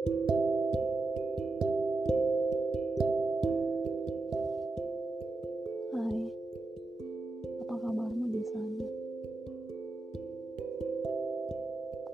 Hai, apa kabarmu di sana?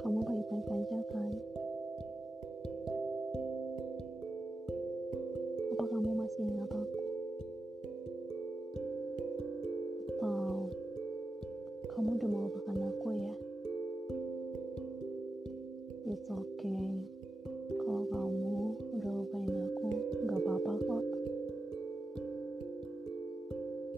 Kamu baik-baik aja kan? Apa kamu masih ingat aku?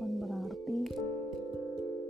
Bukan berarti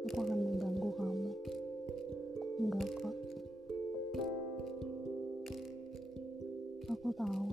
aku akan mengganggu kamu. Enggak kok. Aku tahu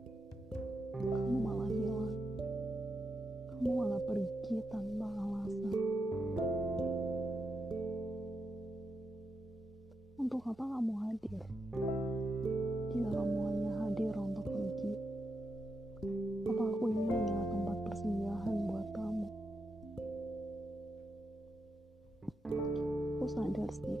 Aku sadar sih,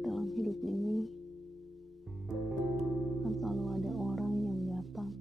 dalam hidup ini akan selalu ada orang yang datang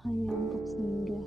hanya untuk singgah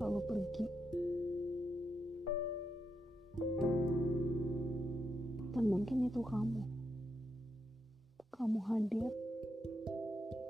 lalu pergi. Dan mungkin itu kamu. Kamu hadir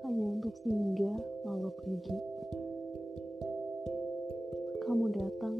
hanya untuk singgah lalu pergi. Kamu datang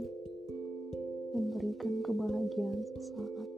memberikan kebahagiaan sesaat.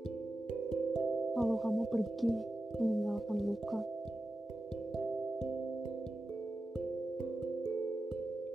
Lalu kamu pergi meninggalkan luka.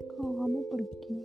Kalau kamu pergi,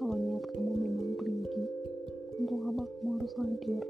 kalau niat kamu memang pergi, untuk apa kamu harus hadir?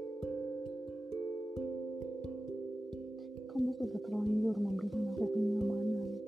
Kamu sudah terlanjur memberikan aku kenyamanan,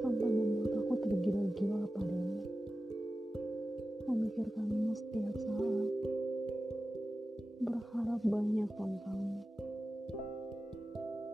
sampai membuat aku tergila-gila berharap banyak tentangmu.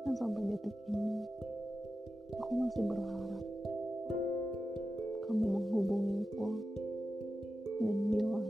Dan sampai detik ini, aku masih berharap kamu menghubungiku dan bilang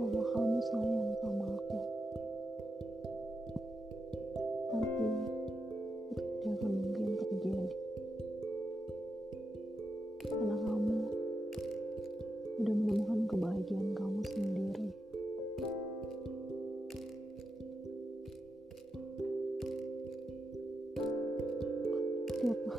bahwa kamu sayang sama aku. Tapi itu tidak mungkin terjadi. Karena kamu udah menemukan kebahagiaan kamu sendiri.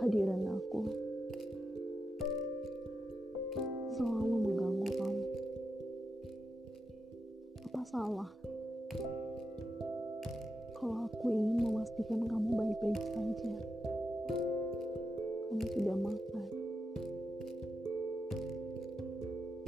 Kehadiran aku selalu mengganggu kamu. Apa salah? Kalau aku ingin memastikan kamu baik-baik saja. Kamu sudah makan.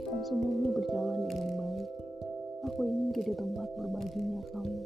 Dan semuanya berjalan dengan baik. Aku ingin jadi tempat berbaginya kamu.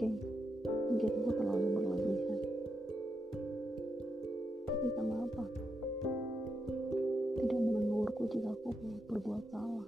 okay, mungkin aku terlalu berlebihan. Tapi sama apa? Tidak menegurku jika aku berbuat salah.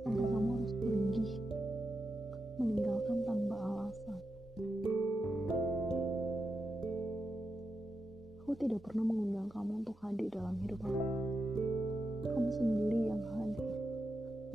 Sampai kamu harus pergi. Meninggalkan tanpa alasan. Aku tidak pernah mengundang kamu untuk hadir dalam hidup aku. Kamu sendiri yang hadir.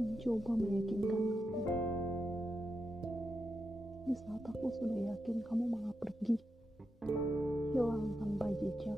Mencoba meyakinkan aku. Di saat aku sudah yakin kamu malah pergi, hilang tanpa jejak.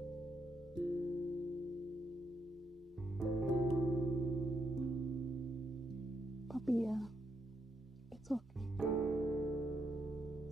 Tapi ya, it's okay.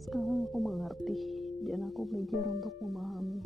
Sekarang aku mengerti dan aku belajar untuk memahami.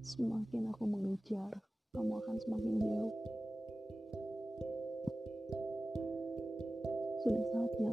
Semakin aku mengejar, kamu akan semakin jauh.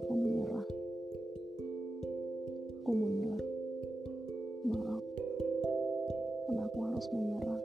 Aku menyerah. Aku mundur. Maaf, karena aku harus menyerah.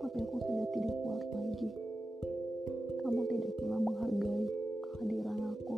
Tapi aku sudah tidak kuat lagi. Kamu tidak pernah menghargai kehadiran aku.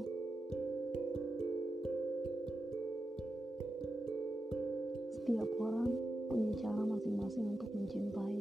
Setiap orang punya cara masing-masing untuk mencintai.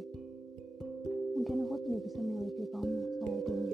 Mungkin aku tidak bisa memiliki kamu seutuhnya.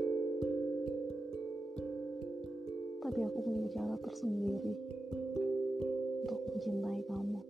Tapi aku punya cara tersendiri untuk mencintai kamu.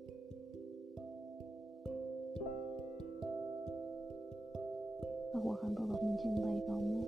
Aku akan tetap mencintai kamu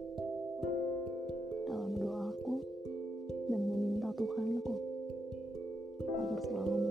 dalam doaku dan meminta Tuhanku agar selalu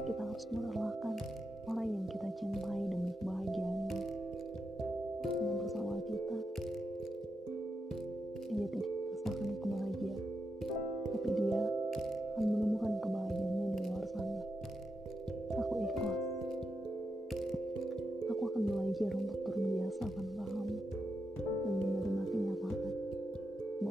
kita harus merelakan orang yang kita cintai demi kebahagiaannya.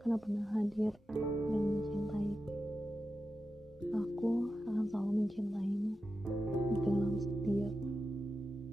Karena pernah hadir dan mencintai. Aku akan selalu mencintaimu dengan setiap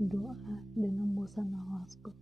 doa dan embusan nafasku.